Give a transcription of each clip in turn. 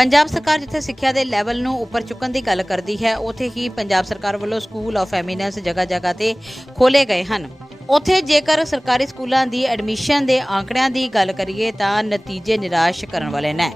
ਪੰਜਾਬ ਸਰਕਾਰ ਜਿੱਥੇ ਸਿੱਖਿਆ ਦੇ ਲੈਵਲ ਨੂੰ ਉੱਪਰ ਚੁੱਕਣ ਦੀ ਗੱਲ ਕਰਦੀ ਹੈ, ਉੱਥੇ ਹੀ ਪੰਜਾਬ ਸਰਕਾਰ ਵੱਲੋਂ ਸਕੂਲ ਆਫ ਐਮੀਨੈਂਸ ਜਗ੍ਹਾ ਜਗ੍ਹਾ ਤੇ ਖੋਲੇ ਗਏ ਹਨ। ਉੱਥੇ ਜੇਕਰ ਸਰਕਾਰੀ ਸਕੂਲਾਂ ਦੀ ਐਡਮਿਸ਼ਨ ਦੇ ਆંકੜਿਆਂ ਦੀ ਗੱਲ ਕਰੀਏ ਤਾਂ ਨਤੀਜੇ ਨਿਰਾਸ਼ ਕਰਨ ਵਾਲੇ ਨੇ।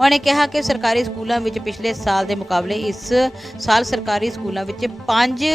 ਉਹਨੇ ਕਿਹਾ ਕਿ ਸਰਕਾਰੀ ਸਕੂਲਾਂ ਵਿੱਚ ਪਿਛਲੇ ਸਾਲ ਦੇ ਮੁਕਾਬਲੇ ਇਸ ਸਾਲ ਸਰਕਾਰੀ ਸਕੂਲਾਂ ਵਿੱਚ 5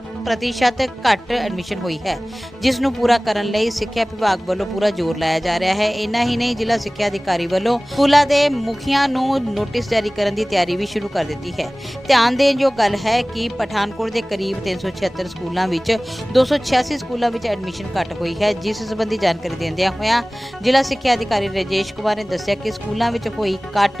ਪ੍ਰਤੀਸ਼ਤ ਘੱਟ ਐਡਮਿਸ਼ਨ ਹੋਈ ਹੈ ਜਿਸ ਨੂੰ ਪੂਰਾ ਕਰਨ ਲਈ ਸਿੱਖਿਆ ਵਿਭਾਗ ਵੱਲੋਂ ਪੂਰਾ ਜ਼ੋਰ ਲਾਇਆ ਜਾ ਰਿਹਾ ਹੈ। ਇੰਨਾ ਹੀ ਨਹੀਂ, ਜ਼ਿਲ੍ਹਾ ਸਿੱਖਿਆ ਅਧਿਕਾਰੀ ਵੱਲੋਂ ਸਕੂਲਾਂ ਦੇ ਮੁਖੀਆਂ ਨੂੰ ਨੋਟਿਸ ਜਾਰੀ ਕਰਨ ਦੀ ਤਿਆਰੀ ਵੀ ਸ਼ੁਰੂ ਕਰ ਦਿੱਤੀ ਹੈ। ਧਿਆਨ ਦੇਣ ਜੋ ਗੱਲ ਹੈ ਕਿ ਪਠਾਨਕੋਟ ਦੇ ਕਰੀਬ 376 ਸਕੂਲਾਂ ਵਿੱਚ 286 ਸਕੂਲਾਂ ਵਿੱਚ ਐਡਮਿਸ਼ਨ ਘੱਟ ਹੋਈ ਹੈ, ਜਿਸ ਸੰਬੰਧੀ ਜਾਣਕਾਰੀ ਦਿੰਦਿਆਂ ਹੋਇਆਂ ਜ਼ਿਲ੍ਹਾ ਸਿੱਖਿਆ ਅਧਿਕਾਰੀ ਰਜੇਸ਼ ਕੁਮਾਰ ਨੇ ਦੱਸਿਆ ਕਿ ਸਕੂਲਾਂ ਵਿੱਚ ਹੋਈ ਘੱਟ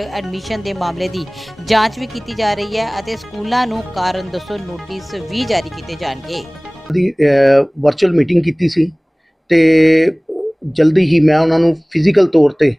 ਐਡਮਿਸ਼ਨ ਦੇ ਮਾਮਲੇ ਦੀ ਜਾਂਚ ਵੀ ਕੀਤੀ ਜਾ ਰਹੀ ਹੈ ਅਤੇ ਸਕੂਲਾਂ ਨੂੰ ਕਾਰਨ ਦੱਸੋ ਨੋਟਿਸ ਵੀ ਜਾਰੀ ਕੀਤੇ ਜਾ ਜਾਣਗੇ। ਦੀ ਵਰਚੁਅਲ ਮੀਟਿੰਗ ਕੀਤੀ ਸੀ ਤੇ ਜਲਦੀ ਹੀ ਮੈਂ ਉਹਨਾਂ ਨੂੰ ਫਿਜ਼ੀਕਲ ਤੌਰ ਤੇ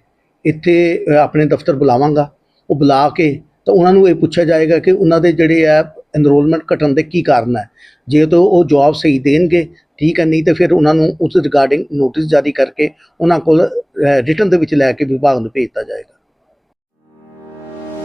ਇੱਥੇ ਆਪਣੇ ਦਫ਼ਤਰ ਬੁਲਾਵਾਂਗਾ। ਉਹ ਬੁਲਾ ਕੇ ਤਾਂ ਉਹਨਾਂ ਨੂੰ ਇਹ ਪੁੱਛਿਆ ਜਾਏਗਾ ਕਿ ਉਹਨਾਂ ਦੇ ਜਿਹੜੇ ਆ ਐਨਰੋਲਮੈਂਟ ਘਟਣ ਦੇ ਕੀ ਕਾਰਨ ਹੈ। ਜੇ ਤਾਂ ਉਹ ਜਵਾਬ ਸਹੀ ਦੇਣਗੇ ਠੀਕ ਹੈ ਨਹੀਂ ਤੇ ਫਿਰ ਉਹਨਾਂ ਨੂੰ ਉਸ ਰਿਗਾਰਡਿੰਗ ਨੋਟਿਸ ਜਾਰੀ ਕਰਕੇ ਉਹਨਾਂ ਕੋਲ ਰਿਟਰਨ ਦੇ ਵਿੱਚ ਲੈ ਕੇ ਵਿਭਾਗ ਨੂੰ ਭੇਜ ਦਿੱਤਾ ਜਾਏਗਾ।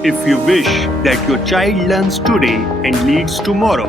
If you wish that your child learns today and leads tomorrow,